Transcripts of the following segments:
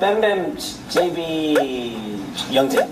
뱀뱀 JB 영재.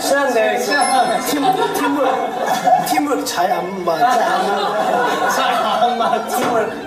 친한데 팀 팀을 팀을 잘안 맞아. 잘안 맞아. 팀을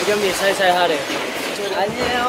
유겸이 살살 하래. 아니에요.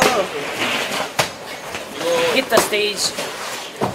Hit the stage.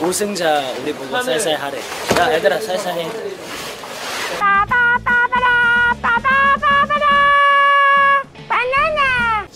우승자 우리 보고 살살 하래. 야 얘들아 살살 해.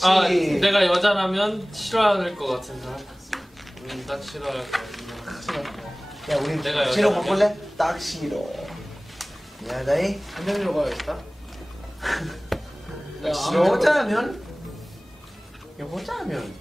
아 내가 여자라면 싫어할 것 같은 사람 음, 딱 싫어할 것 같은 야 우리 내가 싫어? 바꿀래? 딱 싫어 야 나이 한명으로 가야겠다 여자면 여자면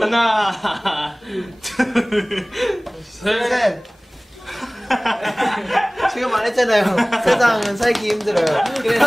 하나. 하나. 둘셋. 셋. 지금 말했잖아요. 세상은 살기 힘들어요. 그래서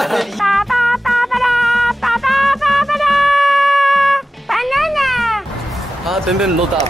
바나나 아 뱀뱀 노답.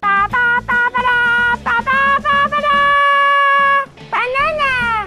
빠바바바라 빠바바바라 바나나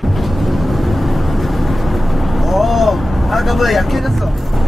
어 아까 뭐야 약해졌어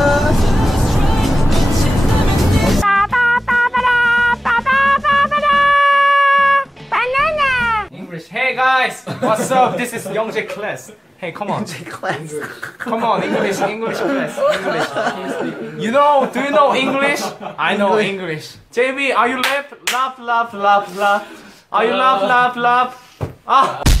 guys! What's up? This is Youngjae class. Hey, come on. class. Come on, English, English class. English. You know, do you know English? I know English. JB, are you left? Laugh, laugh, laugh, laugh. Are you laugh, laugh, laugh? Ah!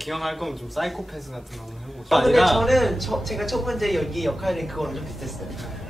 기왕할 거면 좀 사이코패스 같은 거 한번 해보고. 아, 근데 아니라 저는 저, 제가 첫 번째 연기 역할이 그거랑 좀 비슷했어요.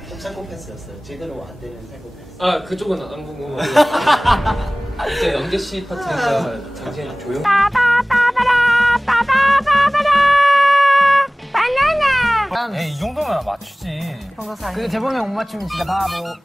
좀 사이코패스였어요. 제대로 안 되는 사이코패스. 아 그쪽은 안 궁금하고. 이제 영재 씨 파트니까 당신 조용. 바나나 에이, 이 정도면 맞추지. 그 대본에 못 맞추면 진짜 바보.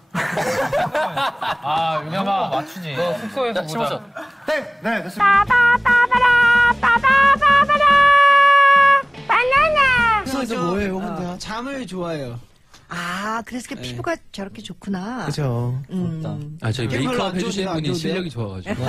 아, 유겸아 맞추지. 너 숙소에서 보자. 네 됐습니다. 빠바바바 그래서 뭐예요 혼자? 잠을 좋아해요. 아, 그래서 그 피부가 저렇게 좋구나. 그죠. 음. 아 저희 메이크업 안 분이? 실력이 좋아가지고.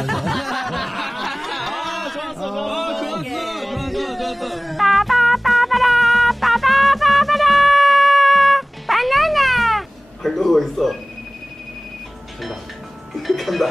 빠바바바라 빠바바바라. 바나나. 걸고 있어. 간다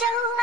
좋아.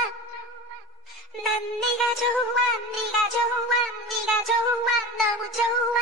난 네가 좋아 네가 좋아 네가 좋아. 너무 좋아